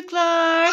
çocuklar. anne.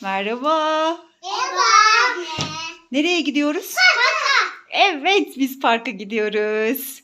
Merhaba. Merhaba anne. Nereye gidiyoruz? Baba. Evet, biz parka gidiyoruz.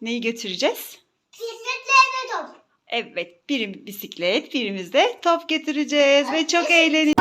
Neyi götüreceğiz? Bisikletle top. Evet, biri bisiklet, birimiz de top götüreceğiz ve çok eğleneceğiz.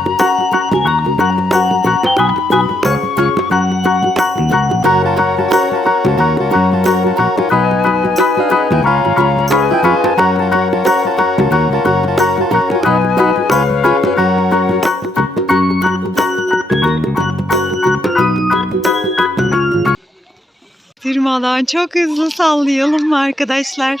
Tırmalan çok hızlı sallayalım mı arkadaşlar?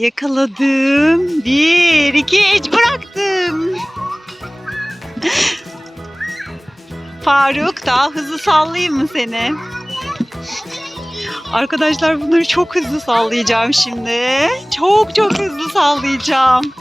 Yakaladım. Bir, iki, üç bıraktım. Faruk daha hızlı sallayayım mı seni? Arkadaşlar bunları çok hızlı sallayacağım şimdi. Çok çok hızlı sallayacağım.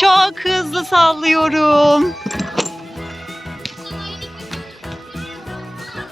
Çok hızlı sallıyorum.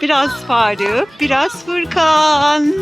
Biraz Faruk, biraz Furkan.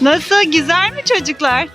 Nasıl? Güzel mi çocuklar?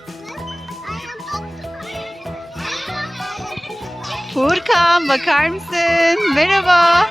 Furkan bakar mısın? Merhaba.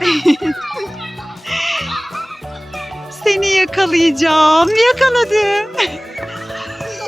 Seni yakalayacağım. Yakaladım.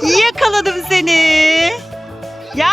Yakaladım seni. Ya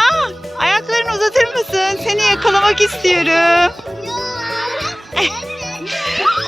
ayaklarını uzatır mısın? Seni yakalamak istiyorum.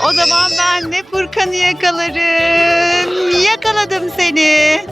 O zaman ben de Furkan'ı yakalarım. Yakaladım seni.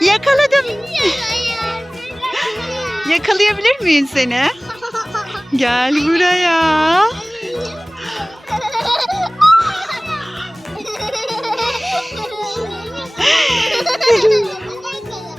Yakaladım. Yakalayabilir miyim seni? Gel buraya.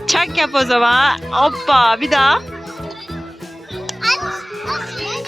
Çak yap o zaman. Hoppa bir daha.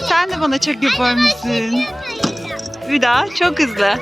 Sen de bana çak yapar mısın? Bir daha çok hızlı.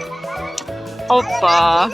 Hoppa.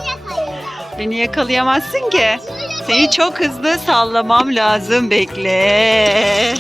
Beni yakalayamazsın ki. Seni çok hızlı sallamam lazım. Bekle.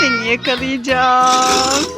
Seni yakalayacağım.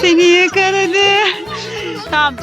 Seni yakaladı. Tamam.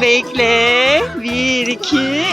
Bekle. Bir, iki,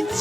üç.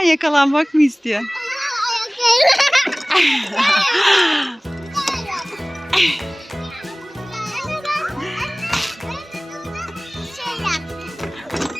Sen yakalanmak mı istiyorsun?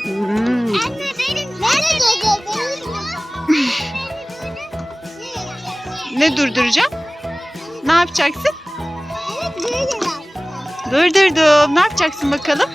Hmm. Ne durduracağım? Ne yapacaksın? Durdurdum. Ne yapacaksın bakalım?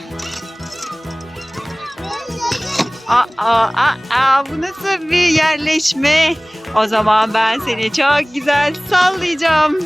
Aa, aa, aa, bu nasıl bir yerleşme? O zaman ben seni çok güzel sallayacağım.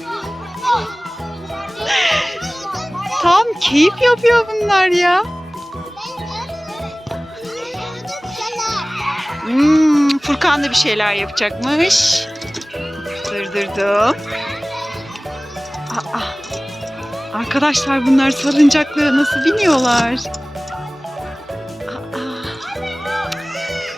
Tam keyif yapıyor bunlar ya. Hmm, Furkan da bir şeyler yapacakmış. Durdurdum. Aa, arkadaşlar bunlar salıncaklara nasıl biniyorlar?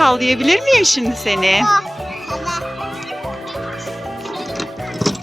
Sallayabilir miyim şimdi seni?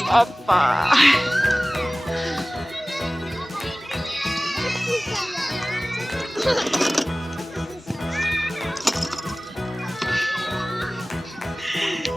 Hoppa.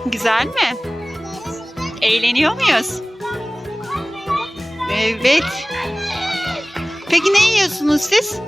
Güzel mi? Eğleniyor muyuz? Evet. Peki ne yiyorsunuz siz?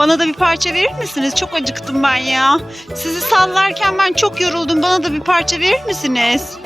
Bana da bir parça verir misiniz? Çok acıktım ben ya. Sizi sallarken ben çok yoruldum. Bana da bir parça verir misiniz?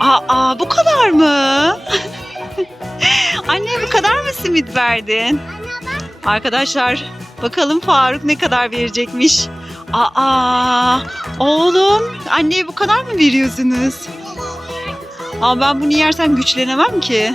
Aa, bu kadar mı? Anne bu kadar mı simit verdin? Arkadaşlar bakalım Faruk ne kadar verecekmiş. Aa, oğlum anneye bu kadar mı veriyorsunuz? Ama ben bunu yersem güçlenemem ki.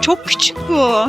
Çok küçük bu.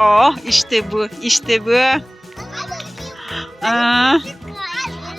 Oh işte bu işte bu. Aa,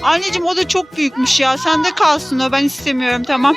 anneciğim o da çok büyükmüş ya. Sende kalsın o ben istemiyorum tamam.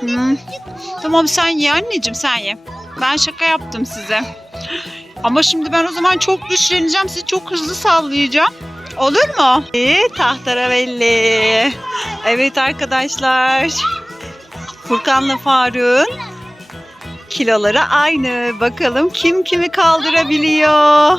Hmm. Tamam sen ye anneciğim sen ye. Ben şaka yaptım size. Ama şimdi ben o zaman çok güçleneceğim. Sizi çok hızlı sallayacağım. Olur mu? Ee, tahtaravelli. Evet arkadaşlar. Furkan'la Faruk'un kiloları aynı. Bakalım kim kimi kaldırabiliyor.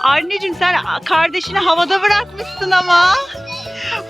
Anneciğim sen kardeşini havada bırakmışsın ama.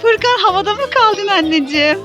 Furkan havada mı kaldın anneciğim?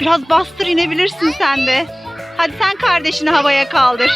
Biraz bastır inebilirsin sen de. Hadi sen kardeşini havaya kaldır.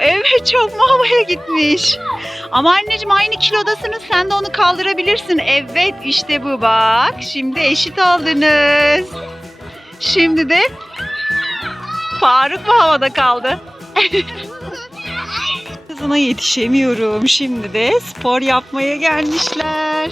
Evet çok mu havaya gitmiş? Ama anneciğim aynı kilodasınız. Sen de onu kaldırabilirsin. Evet işte bu bak. Şimdi eşit oldunuz. Şimdi de Faruk mu havada kaldı? Kızına yetişemiyorum. Şimdi de spor yapmaya gelmişler.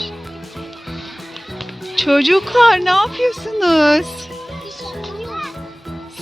Çocuklar ne yapıyorsunuz?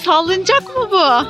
Salınacak mı bu?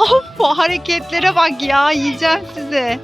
Of bu hareketlere bak ya yiyeceğim sizi.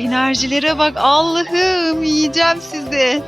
Enerjilere bak Allah'ım yiyeceğim sizi.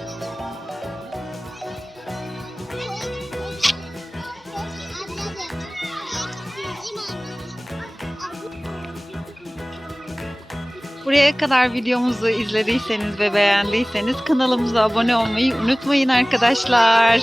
Buraya kadar videomuzu izlediyseniz ve beğendiyseniz kanalımıza abone olmayı unutmayın arkadaşlar.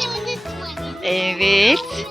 Evet.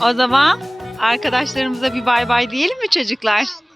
O zaman arkadaşlarımıza bir bay bay diyelim mi çocuklar?